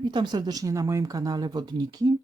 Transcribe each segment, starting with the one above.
Witam serdecznie na moim kanale Wodniki.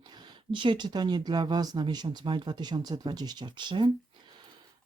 Dzisiaj czytanie dla Was na miesiąc maj 2023.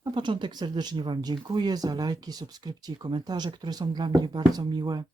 Na początek serdecznie Wam dziękuję za lajki, subskrypcje i komentarze, które są dla mnie bardzo miłe.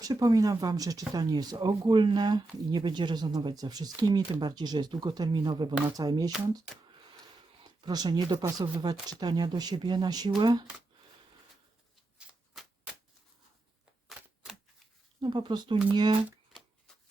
Przypominam Wam, że czytanie jest ogólne i nie będzie rezonować ze wszystkimi, tym bardziej, że jest długoterminowe, bo na cały miesiąc. Proszę nie dopasowywać czytania do siebie na siłę. No po prostu nie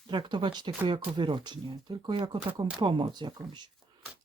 traktować tego jako wyrocznie, tylko jako taką pomoc jakąś,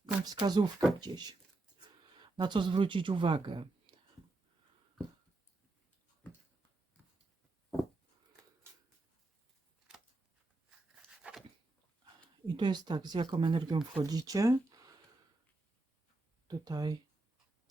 taką wskazówkę gdzieś, na co zwrócić uwagę. I to jest tak, z jaką energią wchodzicie. Tutaj,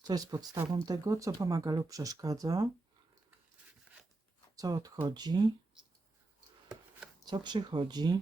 co jest podstawą tego, co pomaga lub przeszkadza, co odchodzi, co przychodzi,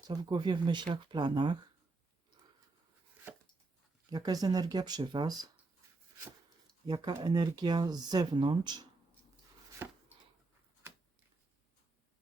co w głowie, w myślach, w planach, jaka jest energia przy Was, jaka energia z zewnątrz,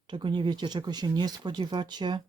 czego nie wiecie, czego się nie spodziewacie?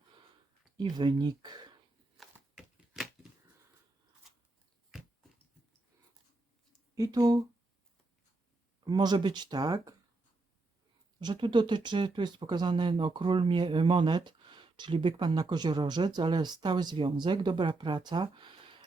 I wynik. I tu może być tak, że tu dotyczy, tu jest pokazany no, król monet, czyli byk pan na koziorożec, ale stały związek, dobra praca,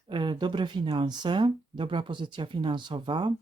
e, dobre finanse, dobra pozycja finansowa,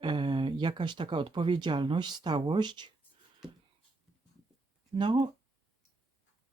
e, jakaś taka odpowiedzialność, stałość. No,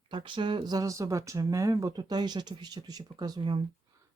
także zaraz zobaczymy, bo tutaj rzeczywiście tu się pokazują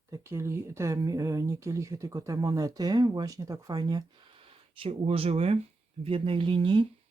te, kieli, te e, nie kielichy, tylko te monety, właśnie tak fajnie się ułożyły w jednej linii.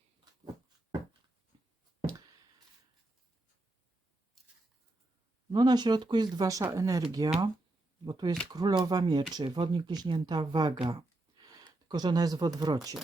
No na środku jest wasza energia, bo tu jest królowa mieczy, wodnik liśnięta waga, tylko że ona jest w odwrocie.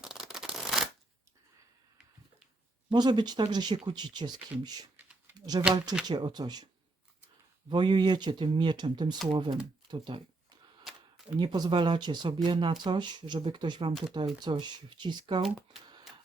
Może być tak, że się kłócicie z kimś, że walczycie o coś. Wojujecie tym mieczem, tym słowem tutaj. Nie pozwalacie sobie na coś, żeby ktoś wam tutaj coś wciskał.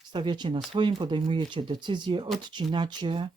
Stawiacie na swoim, podejmujecie decyzje, odcinacie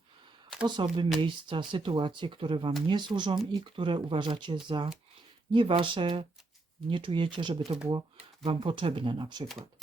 osoby, miejsca, sytuacje, które Wam nie służą i które uważacie za nie Wasze, nie czujecie, żeby to było Wam potrzebne na przykład.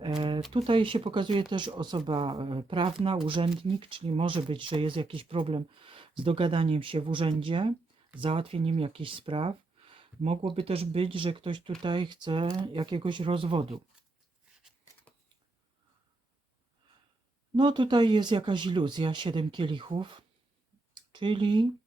E, tutaj się pokazuje też osoba e, prawna, urzędnik, czyli może być, że jest jakiś problem z dogadaniem się w urzędzie, załatwieniem jakichś spraw. Mogłoby też być, że ktoś tutaj chce jakiegoś rozwodu. No tutaj jest jakaś iluzja, siedem kielichów, czyli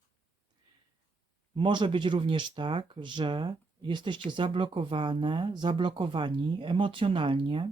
może być również tak, że jesteście zablokowane, zablokowani emocjonalnie,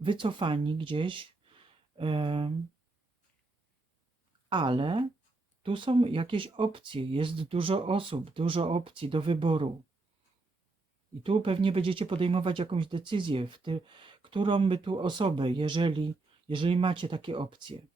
wycofani gdzieś, ale tu są jakieś opcje, jest dużo osób, dużo opcji do wyboru. I tu pewnie będziecie podejmować jakąś decyzję, w ty, którą by tu osobę, jeżeli jeżeli macie takie opcje.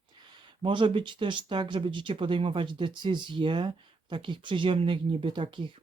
Może być też tak, że będziecie podejmować decyzje w takich przyziemnych, niby takich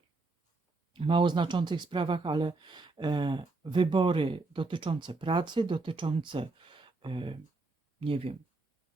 mało znaczących sprawach, ale e, wybory dotyczące pracy, dotyczące, e, nie wiem,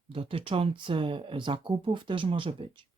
dotyczące zakupów też może być.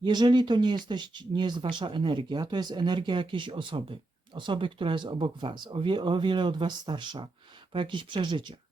Jeżeli to nie, jesteś, nie jest wasza energia, to jest energia jakiejś osoby, osoby, która jest obok was, o, wie, o wiele od was starsza, po jakichś przeżyciach.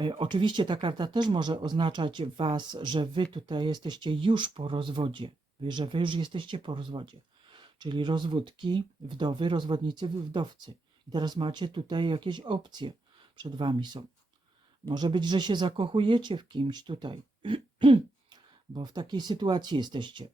E, oczywiście ta karta też może oznaczać Was, że Wy tutaj jesteście już po rozwodzie, że Wy już jesteście po rozwodzie, czyli rozwódki, wdowy, rozwodnicy, wdowcy. I teraz macie tutaj jakieś opcje przed Wami są. Może być, że się zakochujecie w kimś tutaj, bo w takiej sytuacji jesteście.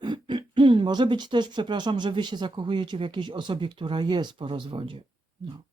Może być też, przepraszam, że Wy się zakochujecie w jakiejś osobie, która jest po rozwodzie. No.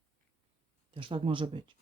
Też tak może być.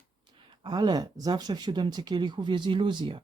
Ale zawsze w siódemce kielichów jest iluzja.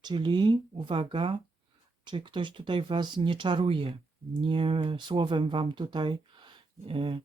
Czyli, uwaga, czy ktoś tutaj was nie czaruje, nie słowem wam tutaj, e,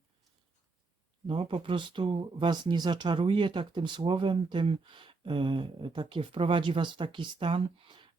no po prostu was nie zaczaruje tak tym słowem, tym e, takie wprowadzi was w taki stan,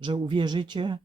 że uwierzycie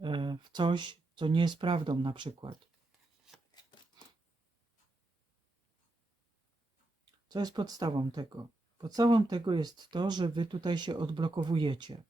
e, w coś, co nie jest prawdą na przykład. Co jest podstawą tego? Podstawą tego jest to, że wy tutaj się odblokowujecie.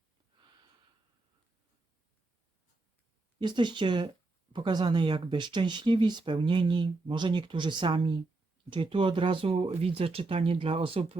Jesteście pokazane jakby szczęśliwi, spełnieni, może niektórzy sami. Czyli tu od razu widzę czytanie dla osób,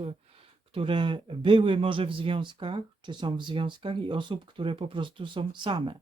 które były może w związkach, czy są w związkach, i osób, które po prostu są same.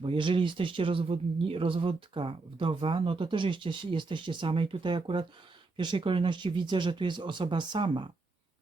Bo jeżeli jesteście rozwodni, rozwodka, wdowa, no to też jesteście, jesteście same. I tutaj akurat w pierwszej kolejności widzę, że tu jest osoba sama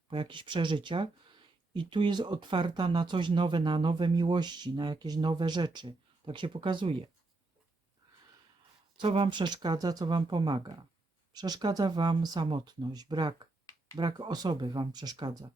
po jakichś przeżyciach i tu jest otwarta na coś nowe, na nowe miłości, na jakieś nowe rzeczy. Tak się pokazuje. Co Wam przeszkadza, co Wam pomaga? Przeszkadza Wam samotność, brak, brak osoby Wam przeszkadza.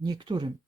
Niektórym.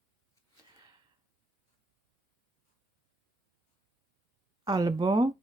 Albo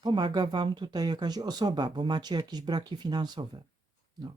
pomaga Wam tutaj jakaś osoba, bo macie jakieś braki finansowe. No.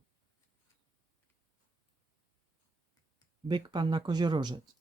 Byk Panna Koziorożec.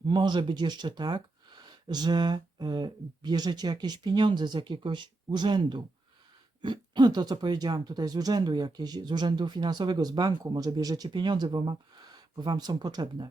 Może być jeszcze tak, że e, bierzecie jakieś pieniądze z jakiegoś urzędu. To, co powiedziałam tutaj z urzędu, jakieś, z urzędu finansowego, z banku, może bierzecie pieniądze, bo, ma, bo wam są potrzebne,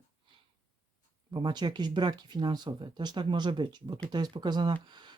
bo macie jakieś braki finansowe. Też tak może być, bo tutaj jest pokazana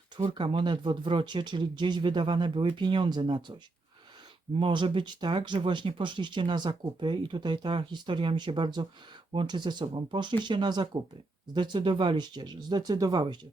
czwórka monet w odwrocie, czyli gdzieś wydawane były pieniądze na coś. Może być tak, że właśnie poszliście na zakupy i tutaj ta historia mi się bardzo łączy ze sobą. Poszliście na zakupy, zdecydowaliście, że zdecydowałyście.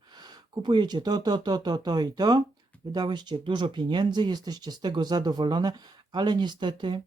Kupujecie to, to, to, to, to i to. Wydałyście dużo pieniędzy, jesteście z tego zadowolone, ale niestety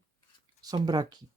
są braki.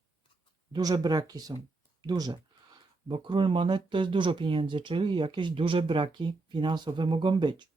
Duże braki są. Duże. Bo król monet to jest dużo pieniędzy, czyli jakieś duże braki finansowe mogą być.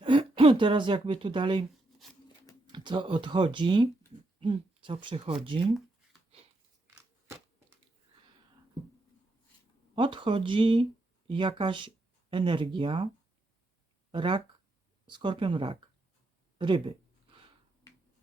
Teraz jakby tu dalej co odchodzi, co przychodzi. Odchodzi jakaś energia, rak, skorpion rak, ryby.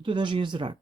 Tu też jest rak.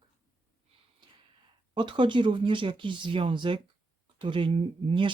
Odchodzi również jakiś związek, który nie,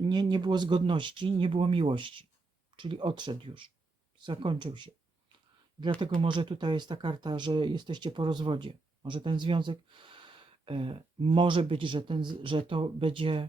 nie, nie było zgodności, nie było miłości, czyli odszedł już, zakończył się. Dlatego może tutaj jest ta karta, że jesteście po rozwodzie. Może ten związek, e, może być, że, ten, że to będzie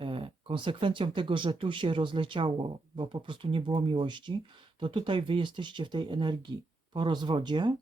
e, konsekwencją tego, że tu się rozleciało, bo po prostu nie było miłości, to tutaj wy jesteście w tej energii po rozwodzie,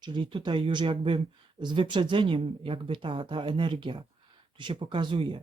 czyli tutaj już jakby z wyprzedzeniem jakby ta, ta energia tu się pokazuje,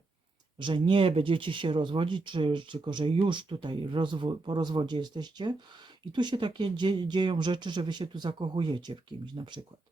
że nie będziecie się rozwodzić, czy, tylko że już tutaj rozwo po rozwodzie jesteście, i tu się takie dzie dzieją rzeczy, że wy się tu zakochujecie w kimś na przykład.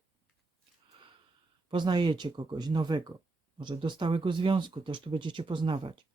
Poznajecie kogoś nowego, może do stałego związku też tu będziecie poznawać.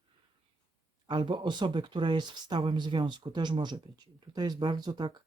Albo osobę, która jest w stałym związku, też może być. Tutaj jest bardzo tak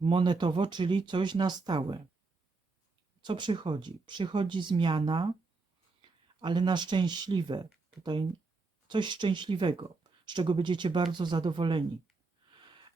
monetowo, czyli coś na stałe. Co przychodzi? Przychodzi zmiana, ale na szczęśliwe. Tutaj coś szczęśliwego z czego będziecie bardzo zadowoleni.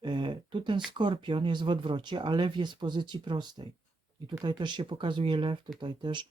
E, tu ten skorpion jest w odwrocie, a lew jest w pozycji prostej. I tutaj też się pokazuje lew, tutaj też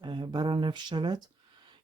e, baran lew strzelec.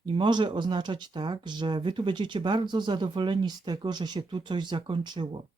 I może oznaczać tak, że wy tu będziecie bardzo zadowoleni z tego, że się tu coś zakończyło.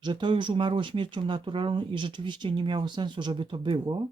Że to już umarło śmiercią naturalną i rzeczywiście nie miało sensu, żeby to było,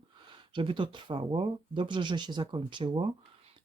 żeby to trwało. Dobrze, że się zakończyło,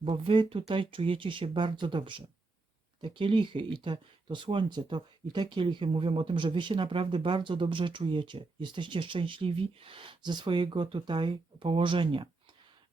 bo wy tutaj czujecie się bardzo dobrze kielichy i te, to słońce, to i te kielichy mówią o tym, że wy się naprawdę bardzo dobrze czujecie. Jesteście szczęśliwi ze swojego tutaj położenia,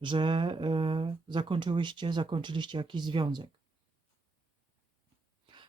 że e, zakończyłyście, zakończyliście jakiś związek.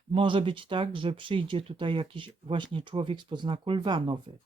Może być tak, że przyjdzie tutaj jakiś właśnie człowiek z podznaku lwa nowy,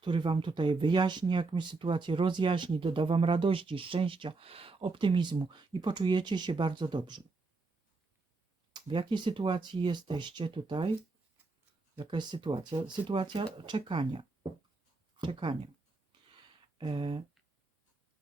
który wam tutaj wyjaśni jakąś sytuację, rozjaśni, doda wam radości, szczęścia, optymizmu i poczujecie się bardzo dobrze. W jakiej sytuacji jesteście tutaj? Jaka jest sytuacja? Sytuacja czekania. Czekania. E,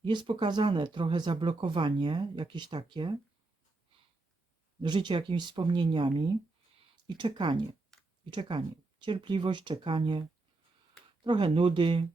jest pokazane trochę zablokowanie, jakieś takie, życie jakimiś wspomnieniami i czekanie. I czekanie. Cierpliwość, czekanie, trochę nudy.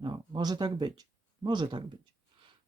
No, może tak być. Może tak być.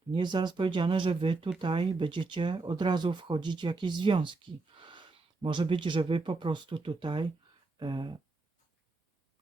Nie jest zaraz powiedziane, że wy tutaj będziecie od razu wchodzić w jakieś związki. Może być, że wy po prostu tutaj e,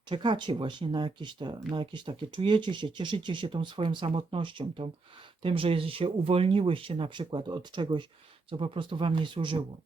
czekacie właśnie na jakieś, te, na jakieś takie, czujecie się, cieszycie się tą swoją samotnością, tą, tym, że się uwolniłyście na przykład od czegoś, co po prostu wam nie służyło.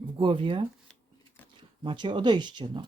W głowie macie odejście, no.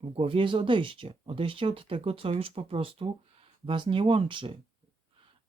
W głowie jest odejście. Odejście od tego, co już po prostu was nie łączy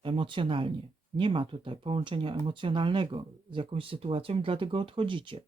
emocjonalnie. Nie ma tutaj połączenia emocjonalnego z jakąś sytuacją, dlatego odchodzicie.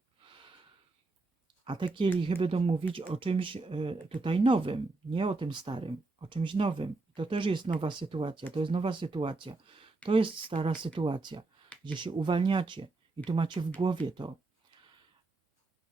A te kielichy będą mówić o czymś e, tutaj nowym, nie o tym starym, o czymś nowym. To też jest nowa sytuacja, to jest nowa sytuacja. To jest stara sytuacja, gdzie się uwalniacie i tu macie w głowie to.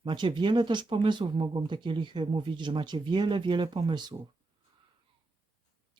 Macie wiele też pomysłów, mogą te kielichy mówić, że macie wiele, wiele pomysłów.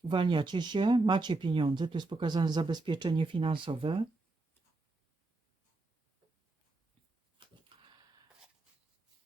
Uwalniacie się, macie pieniądze, tu jest pokazane zabezpieczenie finansowe.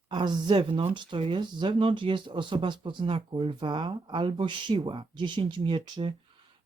A z zewnątrz to jest, z zewnątrz jest osoba z podznaku lwa albo siła. 10 mieczy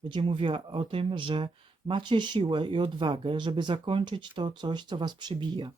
będzie mówiła o tym, że macie siłę i odwagę, żeby zakończyć to coś, co was przybija.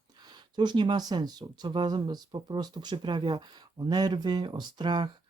To już nie ma sensu, co was po prostu przyprawia o nerwy, o strach.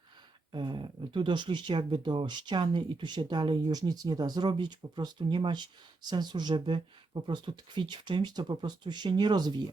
E, Tu doszliście jakby do ściany i tu się dalej już nic nie da zrobić. Po prostu nie ma sensu, żeby po prostu tkwić w czymś, co po prostu się nie rozwija.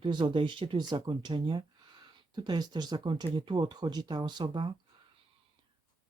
Tu jest odejście, tu jest zakończenie. Tutaj jest też zakończenie, tu odchodzi ta osoba.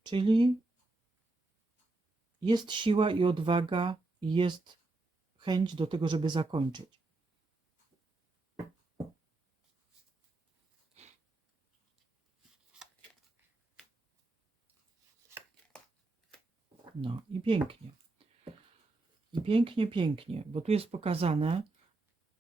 Czyli jest siła i odwaga, i jest chęć do tego, żeby zakończyć. No i pięknie. I pięknie, pięknie, bo tu jest pokazane,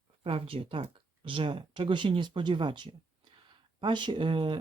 wprawdzie tak, że czego się nie spodziewacie. Paś e,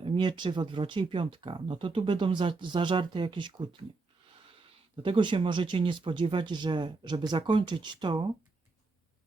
mieczy w odwrocie i piątka, no to tu będą za, zażarte jakieś kłótnie. Do tego się możecie nie spodziewać, że żeby zakończyć to,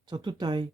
co tutaj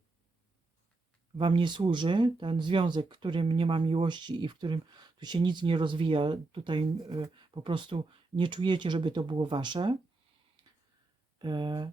Wam nie służy, ten związek, w którym nie ma miłości i w którym tu się nic nie rozwija, tutaj e, po prostu nie czujecie, żeby to było Wasze, e,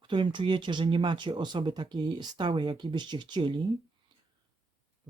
w którym czujecie, że nie macie osoby takiej stałej, jakiej byście chcieli,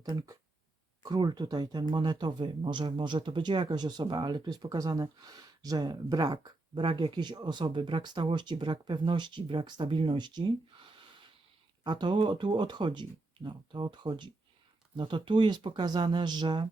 ten król tutaj, ten monetowy, może, może to będzie jakaś osoba, ale tu jest pokazane, że brak, brak jakiejś osoby, brak stałości, brak pewności, brak stabilności, a to tu odchodzi, no to odchodzi. No to tu jest pokazane, że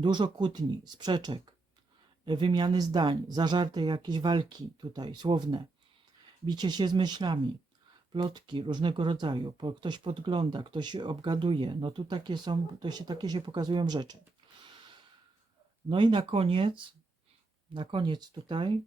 dużo kłótni, sprzeczek, wymiany zdań, zażarte jakieś walki tutaj, słowne, bicie się z myślami, plotki różnego rodzaju, ktoś podgląda, ktoś obgaduje, no tu takie są, to się, takie się pokazują rzeczy. No i na koniec, na koniec tutaj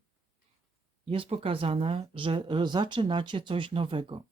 jest pokazane, że zaczynacie coś nowego.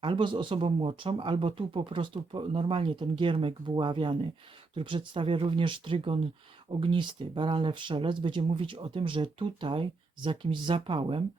Albo z osobą młodszą, albo tu po prostu po, normalnie ten giermek buławiany, który przedstawia również trygon ognisty, baralew szelec, będzie mówić o tym, że tutaj z jakimś zapałem,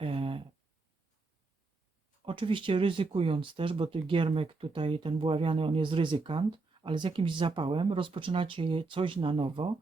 e, oczywiście ryzykując też, bo ten giermek tutaj, ten buławiany, on jest ryzykant, ale z jakimś zapałem rozpoczynacie coś na nowo.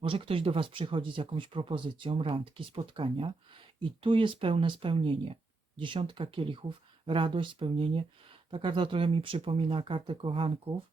Może ktoś do Was przychodzi z jakąś propozycją, randki, spotkania i tu jest pełne spełnienie. Dziesiątka kielichów, radość, spełnienie. Ta karta trochę mi przypomina kartę kochanków,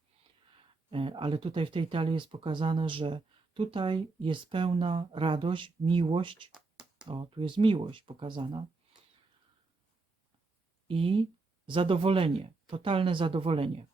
e, ale tutaj w tej talii jest pokazane, że tutaj jest pełna radość, miłość. O, tu jest miłość pokazana. I zadowolenie, totalne zadowolenie.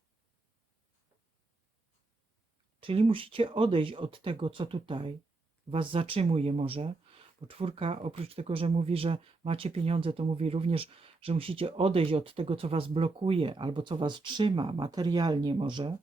Czyli musicie odejść od tego, co tutaj was zatrzymuje może, bo czwórka oprócz tego, że mówi, że macie pieniądze, to mówi również, że musicie odejść od tego, co was blokuje albo co was trzyma materialnie może.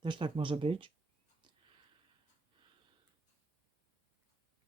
Też tak może być.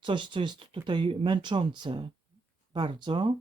Coś, co jest tutaj męczące bardzo.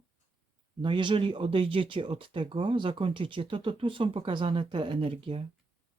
No jeżeli odejdziecie od tego, zakończycie to, to tu są pokazane te energie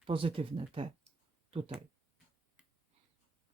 pozytywne, te tutaj.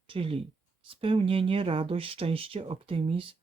Czyli spełnienie, radość, szczęście, optymizm.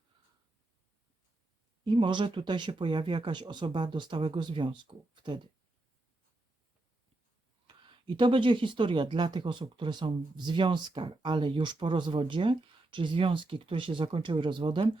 I może tutaj się pojawi jakaś osoba do stałego związku wtedy. I to będzie historia dla tych osób, które są w związkach, ale już po rozwodzie, czyli związki, które się zakończyły rozwodem,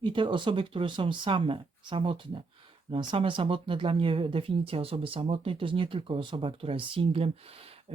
i te osoby, które są same, samotne, No, same samotne dla mnie definicja osoby samotnej to jest nie tylko osoba, która jest singlem,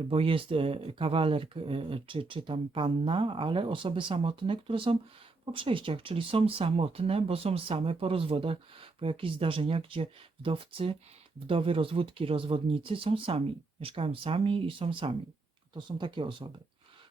bo jest e, kawaler e, czy, czy tam panna, ale osoby samotne, które są po przejściach, czyli są samotne, bo są same po rozwodach, po jakichś zdarzeniach, gdzie wdowcy, wdowy, rozwódki, rozwodnicy są sami. Mieszkają sami i są sami. To są takie osoby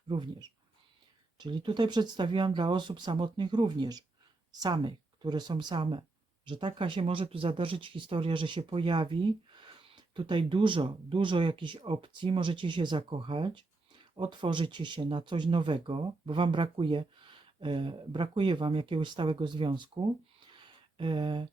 również. Czyli tutaj przedstawiłam dla osób samotnych również samych, które są same, że taka się może tu zadarzyć historia, że się pojawi tutaj dużo, dużo jakichś opcji, możecie się zakochać, otworzycie się na coś nowego, bo wam brakuje, e, brakuje wam jakiegoś stałego związku. E,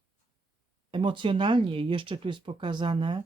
emocjonalnie jeszcze tu jest pokazane,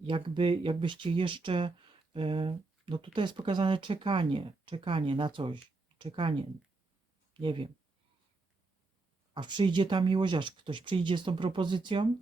jakby, jakbyście jeszcze, e, no tutaj jest pokazane czekanie, czekanie na coś, czekanie, nie wiem. Aż przyjdzie ta miłość, aż ktoś przyjdzie z tą propozycją,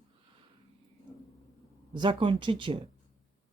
zakończycie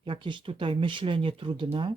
jakieś tutaj myślenie trudne,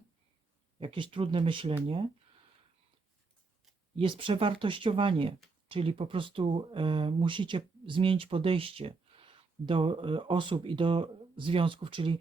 jakieś trudne myślenie, jest przewartościowanie, czyli po prostu e, musicie zmienić podejście do e, osób i do związków, czyli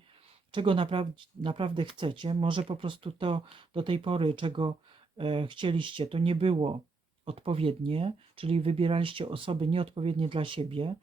czego naprawdę, naprawdę chcecie. Może po prostu to do tej pory, czego e, chcieliście, to nie było odpowiednie, czyli wybieraliście osoby nieodpowiednie dla siebie.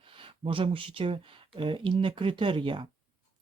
Może musicie e, inne kryteria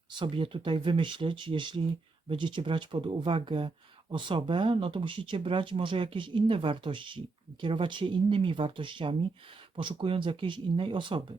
sobie tutaj wymyśleć, jeśli będziecie brać pod uwagę osobę, no to musicie brać może jakieś inne wartości, kierować się innymi wartościami, poszukując jakiejś innej osoby.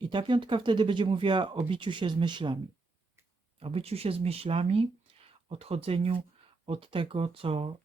I ta piątka wtedy będzie mówiła o biciu się z myślami. O biciu się z myślami, odchodzeniu od tego, co,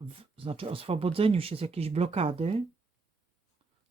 w, znaczy oswobodzeniu się z jakiejś blokady,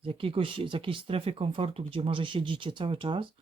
z, jakiegoś, z jakiejś strefy komfortu, gdzie może siedzicie cały czas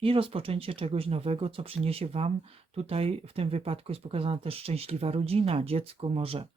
i rozpoczęcie czegoś nowego, co przyniesie Wam, tutaj w tym wypadku jest pokazana też szczęśliwa rodzina, dziecko może,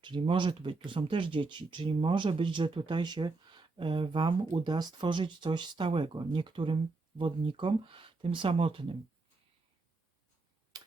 czyli może tu być, tu są też dzieci, czyli może być, że tutaj się e, Wam uda stworzyć coś stałego, niektórym wodnikom, tym samotnym.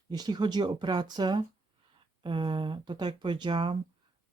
Jeśli chodzi o pracę, e, to tak jak powiedziałam,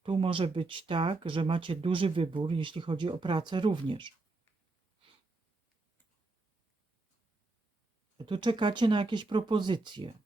tu może być tak, że macie duży wybór, jeśli chodzi o pracę również. Tu czekacie na jakieś propozycje.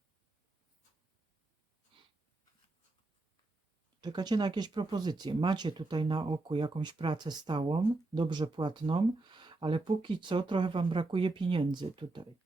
Czekacie na jakieś propozycje. Macie tutaj na oku jakąś pracę stałą, dobrze płatną, ale póki co trochę Wam brakuje pieniędzy tutaj.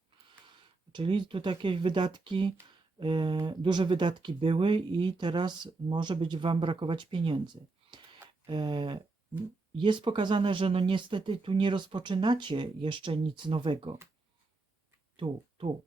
Czyli tu takie wydatki, duże wydatki były i teraz może być Wam brakować pieniędzy. E, Jest pokazane, że no niestety tu nie rozpoczynacie jeszcze nic nowego. Tu, tu.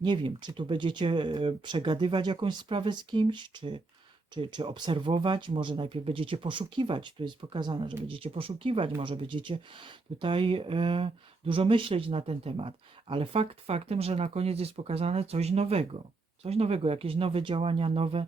Nie wiem, czy tu będziecie e, przegadywać jakąś sprawę z kimś, czy, czy, czy obserwować, może najpierw będziecie poszukiwać, tu jest pokazane, że będziecie poszukiwać, może będziecie tutaj e, dużo myśleć na ten temat, ale fakt faktem, że na koniec jest pokazane coś nowego, coś nowego, jakieś nowe działania, nowe,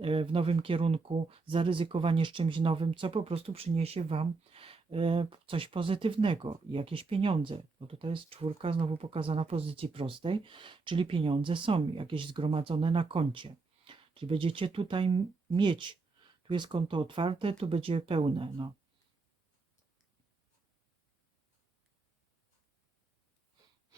e, w nowym kierunku, zaryzykowanie z czymś nowym, co po prostu przyniesie Wam e, coś pozytywnego, jakieś pieniądze, bo tutaj jest czwórka znowu pokazana w pozycji prostej, czyli pieniądze są jakieś zgromadzone na koncie. Czyli będziecie tutaj mieć, tu jest konto otwarte, tu będzie pełne. No.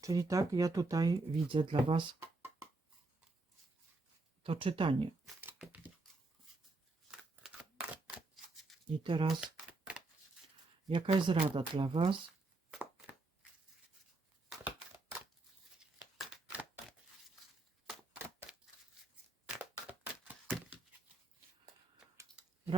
Czyli tak, ja tutaj widzę dla Was to czytanie. I teraz, jaka jest rada dla Was?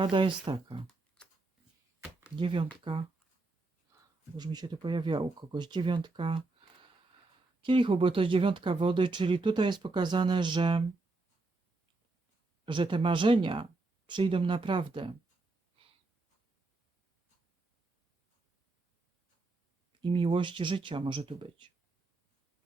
Rada jest taka. Dziewiątka. Już mi się tu pojawiało kogoś. Dziewiątka kielichu, bo to jest dziewiątka wody, czyli tutaj jest pokazane, że, że te marzenia przyjdą naprawdę. I miłość życia może tu być.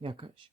Jakaś.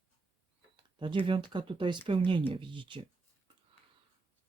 Ta dziewiątka tutaj spełnienie, widzicie.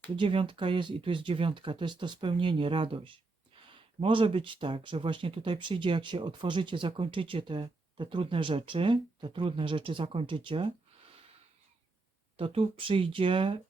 Tu dziewiątka jest i tu jest dziewiątka. To jest to spełnienie, radość. Może być tak, że właśnie tutaj przyjdzie, jak się otworzycie, zakończycie te, te trudne rzeczy, te trudne rzeczy zakończycie, to tu przyjdzie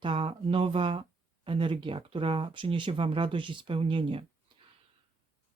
ta nowa energia, która przyniesie Wam radość i spełnienie.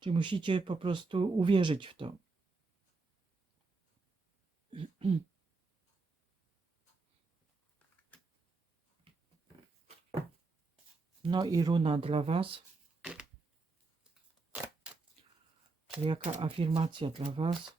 Czyli musicie po prostu uwierzyć w to. No i runa dla Was. Czyli jaka afirmacja dla Was?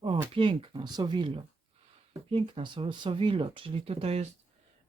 O, piękna, Sowillo. Piękna so, Sowillo, czyli tutaj jest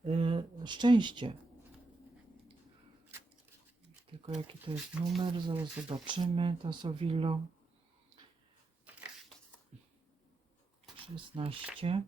y, szczęście. Tylko jaki to jest numer, zaraz zobaczymy. Ta Sowillo. 16.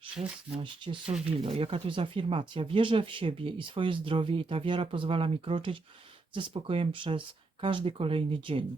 16 Sowillo. Jaka tu jest afirmacja? Wierzę w siebie i swoje zdrowie i ta wiara pozwala mi kroczyć ze spokojem przez każdy kolejny dzień.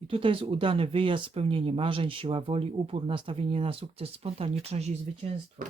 I tutaj jest udany wyjazd, spełnienie marzeń, siła woli, upór, nastawienie na sukces, spontaniczność i zwycięstwo.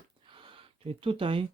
Czyli tutaj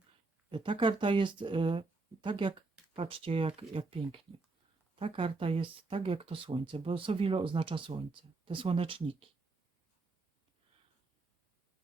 e, ta karta jest e, tak jak, patrzcie jak, jak pięknie. Ta karta jest tak jak to słońce, bo Sowilo oznacza słońce, te słoneczniki.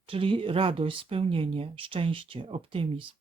Czyli radość, spełnienie, szczęście, optymizm.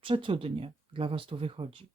Przecudnie dla Was tu wychodzi.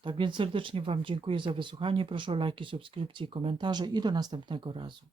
Tak więc serdecznie Wam dziękuję za wysłuchanie. Proszę o lajki, subskrypcje i komentarze i do następnego razu.